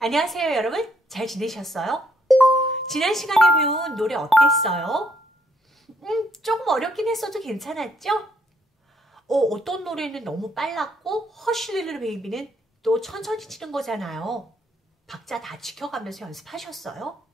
안녕하세요 여러분 잘 지내셨어요? 지난 시간에 배운 노래 어땠어요? 음 조금 어렵긴 했어도 괜찮았죠? 어, 어떤 노래는 너무 빨랐고 허쉬리르 베이비는 또 천천히 치는 거잖아요 박자 다 지켜가면서 연습하셨어요?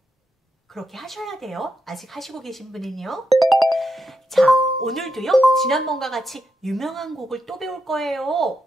그렇게 하셔야 돼요 아직 하시고 계신 분은요 자 오늘도요 지난번과 같이 유명한 곡을 또 배울 거예요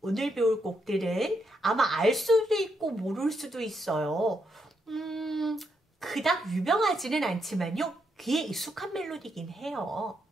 오늘 배울 곡들은 아마 알 수도 있고 모를 수도 있어요. 음, 그닥 유명하지는 않지만요. 귀에 익숙한 멜로디긴 해요.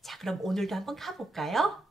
자, 그럼 오늘도 한번 가볼까요?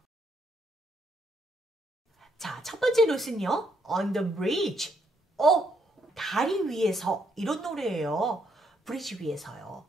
자, 첫 번째 노트는요. On the bridge. 어, 다리 위에서 이런 노래예요. 브리지 위에서요.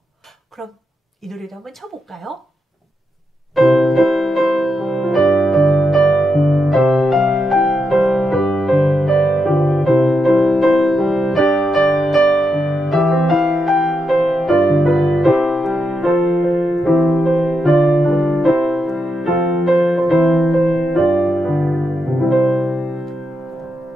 그럼 이 노래도 한번 쳐볼까요?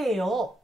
노래예요.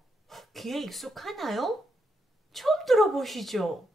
귀에 익숙하나요? 처음 들어보시죠?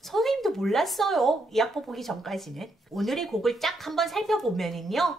선생님도 몰랐어요. 이 악보 보기 전까지는. 오늘의 곡을 쫙 한번 살펴보면은요.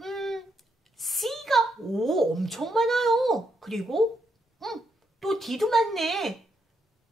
음, C가 오 엄청 많아요. 그리고 음, 또 D도 많네.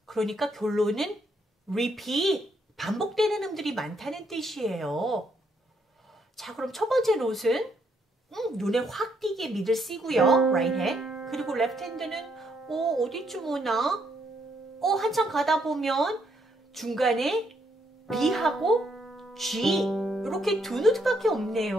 그러니까 결론은 repeat, 반복되는 음들이 많다는 뜻이에요. 자, 그럼 첫 번째 노트는 음, 눈에 확 띄게 믿을 C고요. right hand. 그리고 hand는 어, 어디쯤 오나? 어, 한참 가다 보면 중간에 B하고 G 이렇게 두 노트밖에 없네요.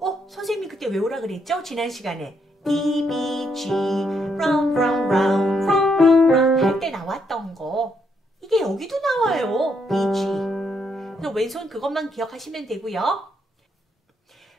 어, 선생님이 그때 외우라 그랬죠? 지난 시간에 D, B, G, round, round, round, round, round, round 할 때 나왔던 거 이게 여기도 나와요. B, G 그래서 왼손 그것만 기억하시면 되고요.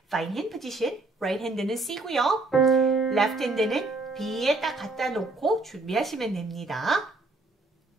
Fine hand position, right hand는 C고요. Left hand는 B에 딱 갖다 놓고 준비하시면 됩니다.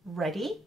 Ready?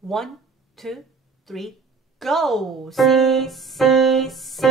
One, two, three, go! C, C, C,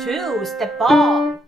two, step up.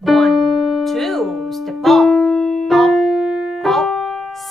One, two, step up, up, up.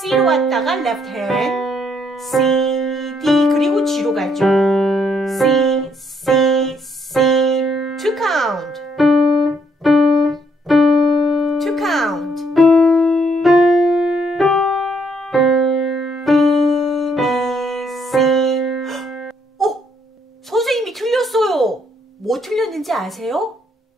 C로 왔다가 left hand, C, D, 그리고 G로 가죠.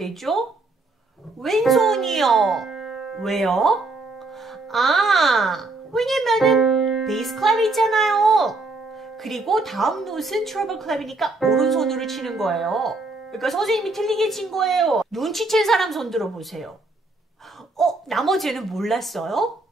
되죠? 왼손이요. 왜요? 아, 왜냐면은 bass clef이 있잖아요. 그리고 다음 note는 treble clef이니까 오른손으로 치는 거예요. 그러니까 선생님이 틀리게 친 거예요. 눈치챈 사람 손 들어보세요. 어, 나머지는 몰랐어요?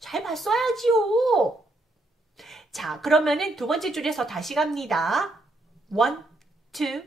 잘 봤어야지요. 자, 그러면은 두 번째 줄에서 다시 갑니다. One, two,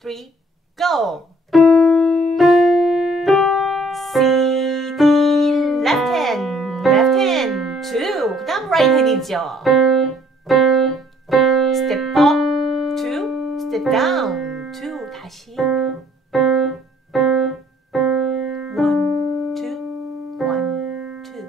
three, go. 그 right hand이죠. Step up, two, step down, two. 다시. One, two, one, two.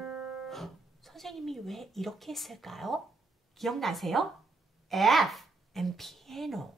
선생님이 왜 이렇게 했을까요? 기억나세요? F and piano.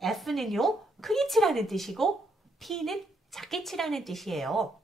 F는요, 크게 치라는 뜻이고, P는 작게 치라는 뜻이에요.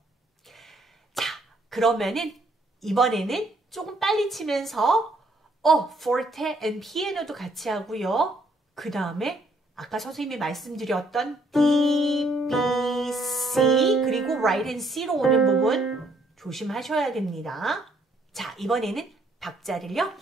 자, 그러면은 이번에는 조금 빨리 치면서 어, forte and piano도 같이 하고요. 그 다음에 아까 선생님이 말씀드렸던 D, B, C 그리고 right and C로 오는 부분 조심하셔야 됩니다. 자, 이번에는 박자를요.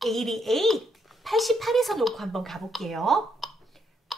88, 88에서 놓고 한번 가볼게요.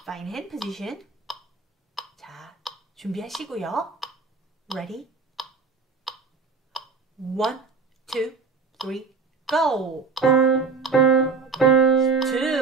Fine hand position. 자, 준비하시고요. Ready? One, two, three, go. Two.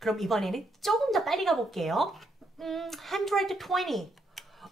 그럼 이번에는 조금 더 빨리 가볼게요. 음, 120.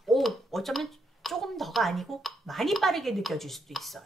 오, 어쩌면 조금 더가 아니고 많이 빠르게 느껴질 수도 있어요.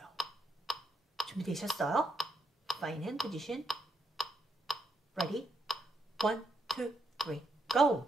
준비되셨어요? Fine hand position. Ready? One, two, three, go!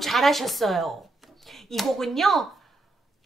오, 잘하셨어요. 이 곡은요,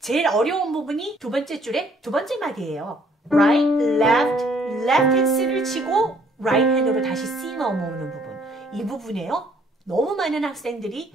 제일 어려운 부분이 두 번째 줄의 두 번째 마디예요. Right, left, left hand C를 치고 right hand으로 다시 C 넘어오는 부분. 이 부분에요. 너무 많은 학생들이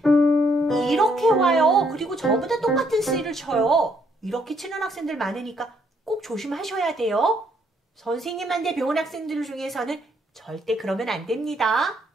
이렇게 와요. 그리고 전부 다 똑같은 C를 쳐요. 이렇게 치는 학생들 많으니까 꼭 조심하셔야 돼요. 선생님한테 배운 학생들 중에서는 절대 그러면 안 됩니다.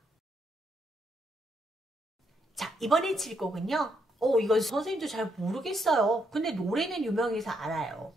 자, 이번에 칠 곡은요. 어, 이건 선생님도 잘 모르겠어요. 근데 노래는 유명해서 알아요.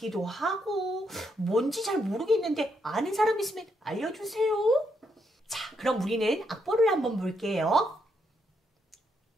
같기도 하고, 뭔지 잘 모르겠는데, 아는 사람 있으면 알려주세요. 자, 그럼 우리는 악보를 한번 볼게요.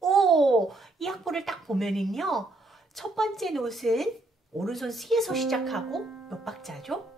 오, 이 악보를 딱 보면은요. 첫 번째 노트는 오른손 C에서 시작하고 몇 박자죠?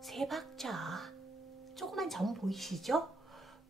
세 박자. 조그만 점 보이시죠?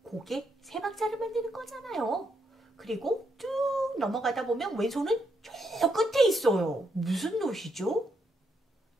곡에 세 박자를 만드는 거잖아요. 그리고 쭉 넘어가다 보면 왼손은 저 끝에 있어요. 무슨 note죠?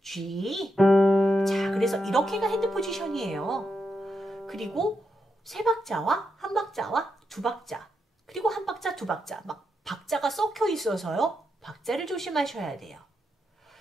G. 자, 그래서 이렇게가 hand position이에요. 그리고 세 박자와 한 박자와 두 박자. 그리고 한 박자, 두 박자. 막 박자가 섞여 있어서요. 박자를 조심하셔야 돼요.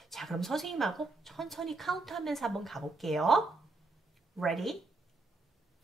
자, 그럼 선생님하고 천천히 카운트하면서 한번 가볼게요. Ready?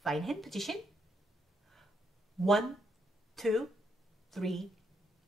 Find hand position. One, two, three,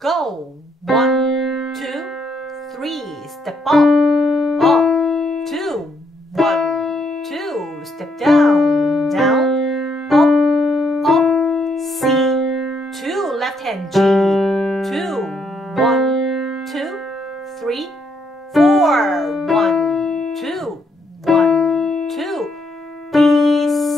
go. One, two, three, step up,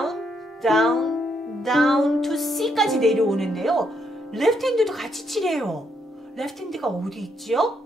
down, down, down to C까지 내려오는데요. left hand도 같이 치래요. left hand가 어디 있지요?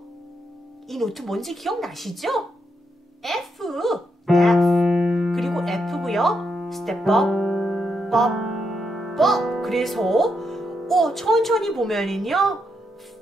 이 노트 뭔지 기억나시죠? F, F. 그리고 F고요. step up, up, up. 그래서 어, 천천히 보면은요.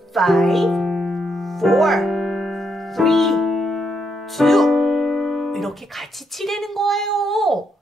5, 4, 3, 2 이렇게 같이 치려는 거예요.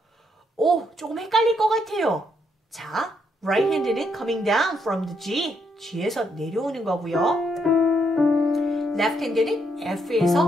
오, 조금 헷갈릴 것 같아요. 자, right hand는 coming down from the G. G에서 내려오는 거고요. left hand는 F에서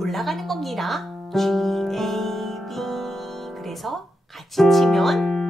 올라가는 겁니다. G, A, B. 그래서 같이 치면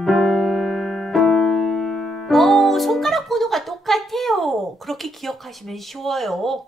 오, 손가락 번호가 똑같아요. 그렇게 기억하시면 쉬워요.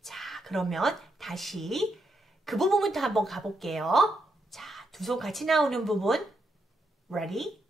자, 그러면 다시 그 부분부터 한번 가볼게요. 자, 두 손 같이 나오는 부분. Ready?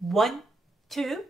One, two,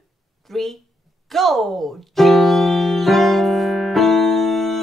three, go! G, F, B,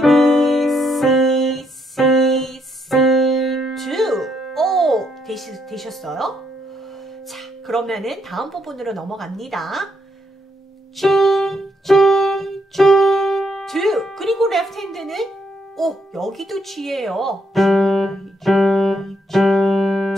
B, C, C, C, two. 오, 되시, 되셨어요? 자, 그러면은 다음 부분으로 넘어갑니다. G, G, G, two. 그리고 레프트 핸드는 오, 여기도 G예요. G, G, G.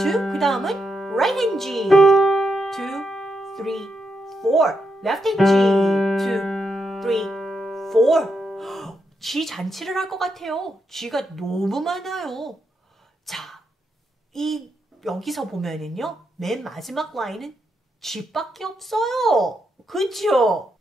two. 그 다음은 right hand G. two, three, four. left hand G. two, three, four. G 잔치를 할 것 같아요. G가 너무 많아요. 자, 이 여기서 보면은요. 맨 마지막 라인은 G밖에 없어요. 그죠?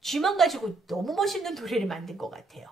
G만 가지고 너무 멋있는 노래를 만든 것 같아요.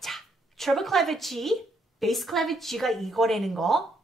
자, treble clef G, bass clef G가 이거라는 거꼭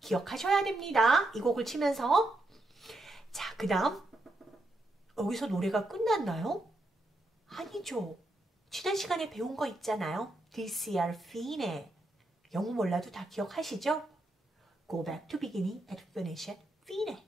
기억하셔야 됩니다. 이 곡을 치면서. 자, 그 다음 여기서 노래가 끝났나요? 아니죠. 지난 시간에 배운 거 있잖아요. DCR fine. 영어 몰라도 다 기억하시죠? Go back to beginning and finish at fine.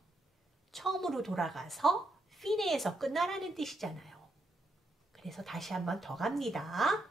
처음으로 돌아가서 fine에서 끝나라는 뜻이잖아요. 그래서 다시 한번 더 갑니다.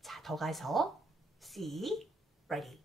자, 더 가서 C, ready,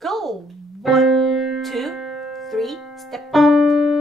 go. One, two, three, step up.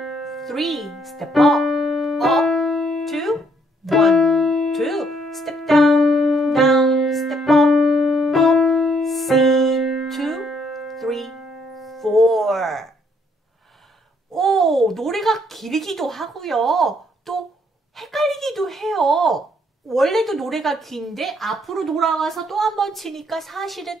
노래가 긴데 앞으로 돌아와서 또 한 번 치니까 사실은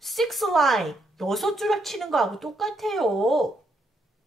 six line, 여섯 줄 치는 거하고 똑같아요.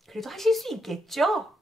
그래도 하실 수 있겠죠?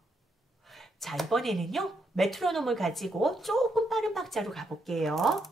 자, 이번에는요. 메트로놈을 가지고 조금 빠른 박자로 가볼게요.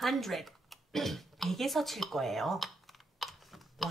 100. 100에서 칠 거예요. 1,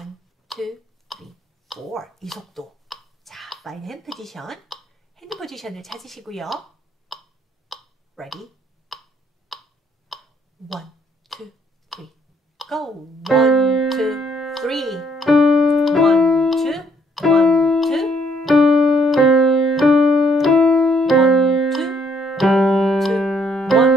2, 3, 4. 이 속도. 자, Find hand position. 핸드 포지션을 찾으시고요. Ready? One, two, three. Go. One, two, three.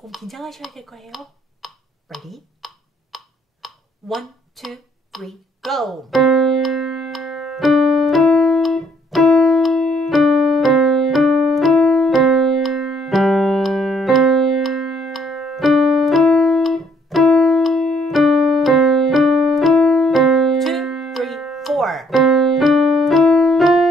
조금 긴장하셔야 될 거예요. Ready? One, two, three, go!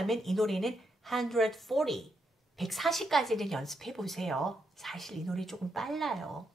가능하면 이 노래는 140, 140까지는 연습해 보세요. 사실 이 노래 조금 빨라요.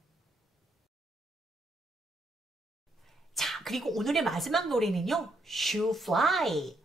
자, 그리고 오늘의 마지막 노래는요, Shoe Fly.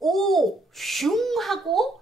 오, 슝 하고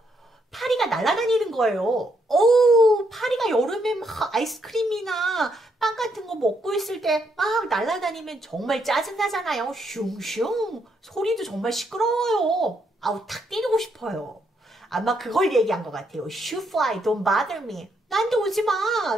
파리가 날아다니는 거예요. 오, 파리가 여름에 막 아이스크림이나 빵 같은 거 먹고 있을 때 막 날아다니면 정말 짜증나잖아요. 슝슝. 소리도 정말 시끄러워요. 아우 탁 때리고 싶어요. 아마 그걸 얘기한 것 같아요. Shoe fly, don't bother me. 나한테 오지 마.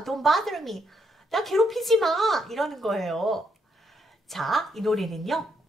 Don't bother me. 나 괴롭히지 마. 이러는 거예요. 자, 이 노래는요.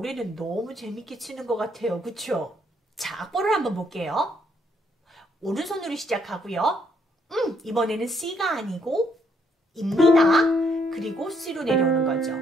노래는 너무 재밌게 치는 것 같아요. 그쵸? 자, 악보를 한번 볼게요. 오른손으로 시작하고요. 음, 이번에는 C가 아니고 입니다. 그리고 C로 내려오는 거죠.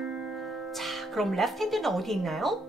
자, 그럼 레프트 핸드는 어디 있나요?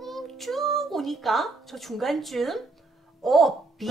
음, 쭉 오니까 저 중간쯤 O, B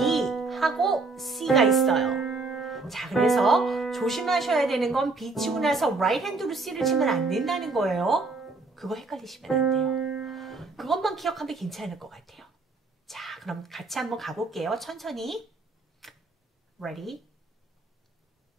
하고 C가 있어요. 자, 그래서 조심하셔야 되는 건 B 치고 나서 right hand로 C를 치면 안 된다는 거예요. 그거 헷갈리시면 안 돼요. 그것만 기억하면 괜찮을 것 같아요. 자, 그럼 같이 한번 가볼게요. 천천히. Ready?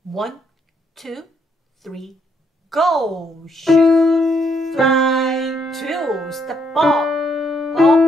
One, two, three, go! Shoot, fly, two, step up, up,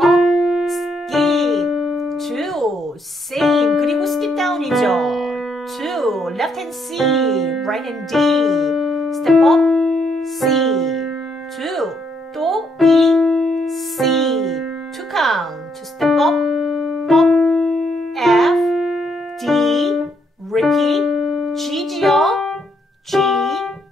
up, skip, two, same. 그리고 skip down이죠. Two, left hand C, right hand D, step up, C, two, 또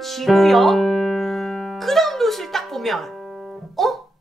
G고요. 그 다음 노트를 딱 보면, 어?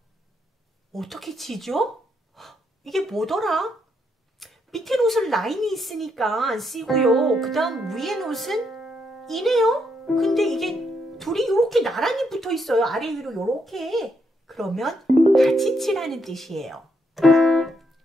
어떻게 치죠? 이게 뭐더라? 밑에 노트는 라인이 있으니까 C고요. 그 다음 위에 노트는 이네요. 근데 이게 둘이 이렇게 나란히 붙어 있어요. 아래 위로 이렇게. 그러면 같이 치라는 뜻이에요.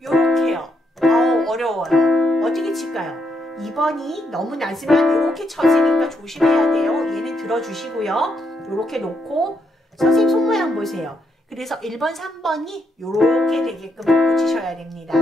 요렇게요. 아우 어려워요. 어떻게 칠까요? 2번이 너무 낮으면 이렇게 쳐지니까 조심해야 돼요. 얘는 들어주시고요. 이렇게 놓고 선생님 손모양 보세요. 그래서 1번, 3번이 이렇게 되게끔 붙이셔야 됩니다.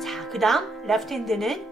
자, 그 다음 레프트 핸드는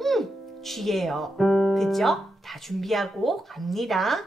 음, G예요. 그죠? 다 준비하고 갑니다.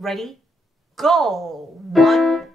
Ready? Go! One,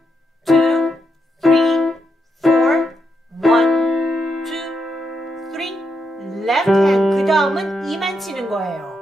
다음은 E만 치는 거예요.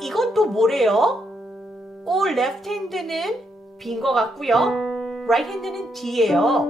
E, E, 그또 뭐래요? 오, left hand는 B인 것 같고요. right hand는 D예요.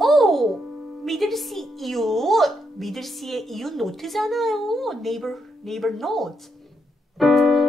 오, 미들 C 이웃. 미들 C의 이웃 노트잖아요. neighbor, neighbor note.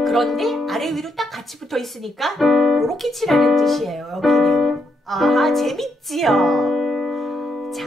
그런데 아래 위로 딱 같이 붙어 있으니까 이렇게 치라는 뜻이에요. 여기는. 아하, 재밌지요? 자,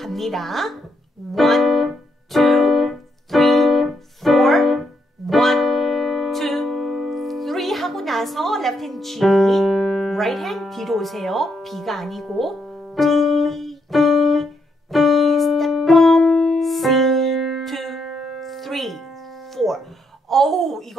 갑니다. One, two, three, four. One, two, three 하고 나서 left hand G, right hand D로 오세요. B가 아니고 D,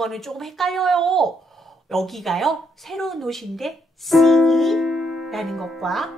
이거는 조금 헷갈려요. 여기가요, 새로운 노트인데 C라는 것과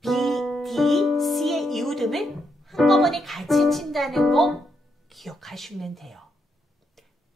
B, D, C의 이웃음을 한꺼번에 같이 친다는 거 기억하시면 돼요.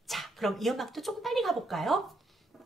자, 그럼 이 음악도 조금 빨리 가볼까요?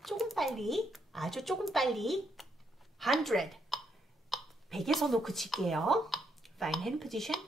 조금 빨리, 아주 조금 빨리. 100. 100에서 놓고 칠게요. Fine hand position.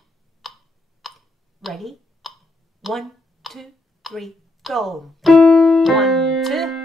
Ready? One, two, three, go. One, two.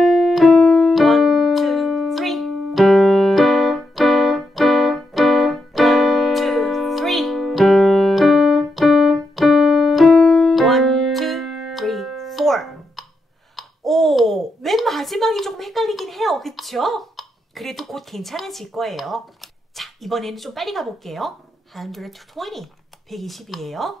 이번에는 좀 빨리 가볼게요. 120, 120이에요.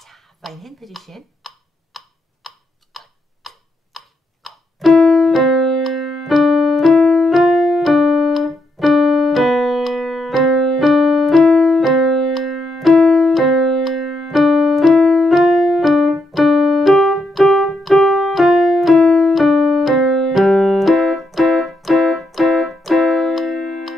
자, fine hand position.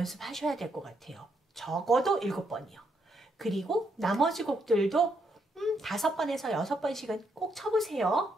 연습하셔야 될 것 같아요. 적어도 7번이요. 그리고 나머지 곡들도 음, 5번에서 6번씩은 꼭 쳐보세요.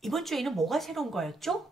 이번 주에는 뭐가 새로운 거였죠?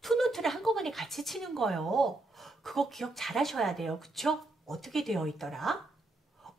two note를 한꺼번에 같이 치는 거요. 그거 기억 잘 하셔야 돼요. 그쵸? 어떻게 되어 있더라?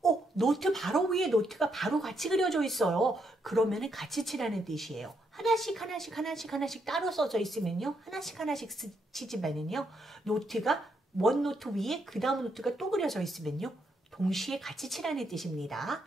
어, 노트 바로 위에 note가 바로 같이 그려져 있어요. 그러면은 같이 치라는 뜻이에요. 하나씩 하나씩 하나씩 하나씩 따로 써져 있으면요. 하나씩 하나씩 쓰, 치지만은요. note가 one note 위에 그 다음 note가 또 그려져 있으면요. 동시에 같이 치라는 뜻입니다.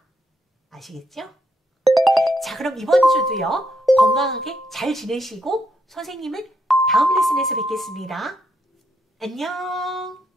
아시겠죠? 자, 그럼 이번 주도요. 건강하게 잘 지내시고 선생님은 다음 레슨에서 뵙겠습니다. 안녕!